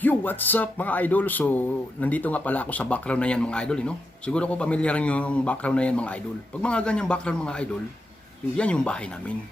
Yo, what's up mga idol? So, nandito nga pala ako sa background na yan mga idol, eh, no? Siguro ko pamilyar yung background na yan mga idol. Pag mga ganyang background mga idol, yun, yan yung bahay namin.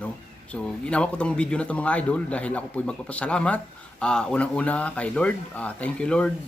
No? So, ginawa ko tong video na to mga idol dahil ako po'y magpapasalamat. Ah, unang-una kay Lord. Ah, thank you Lord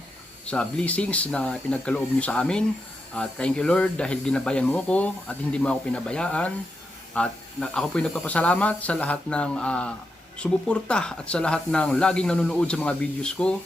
sa blessings na pinagkaloob niyo sa amin. At thank you Lord dahil ginabayan mo ako at hindi mo ako pinabayaan. At na, ako po'y nagpapasalamat sa lahat ng ah, sumuporta at sa lahat ng laging nanonood sa mga videos ko.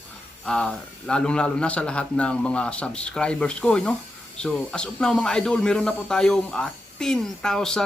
ah, lalong-lalo na sa lahat ng mga subscribers ko, no? So, as of now mga idol, meron na po tayong ah, 10,000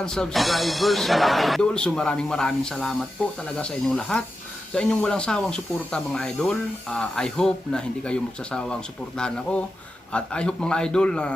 subscribers mga idol. So, maraming maraming salamat po talaga sa inyong lahat. Sa inyong walang sawang suporta mga idol. Ah, I hope na hindi kayo magsasawang suportahan ako. At I hope mga idol na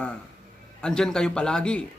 andyan kayo palagi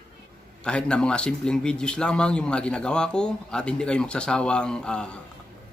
kahit na mga simpleng videos lamang yung mga ginagawa ko at hindi kayo magsasawang ah,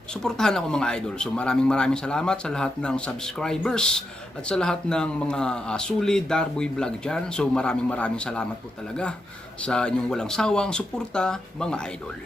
suportahan ako mga idol. So maraming maraming salamat sa lahat ng subscribers at sa lahat ng mga ah, sulit Darboy Vlog dyan. So maraming maraming salamat po talaga sa inyong walang sawang suporta mga idol.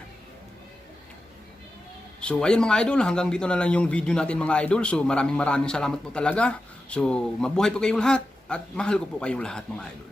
So ayun mga idol, hanggang dito na lang yung video natin mga idol. So maraming maraming salamat po talaga. So mabuhay po kayong lahat at mahal ko po kayong lahat mga idol.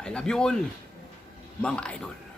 I love you all mga idol.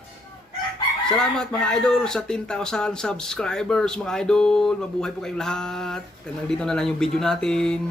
Salamat mga idol sa 10,000 subscribers mga idol. Mabuhay po kayong lahat. Hanggang dito na lang yung video natin.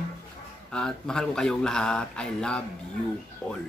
At mahal ko kayong lahat. I love you all.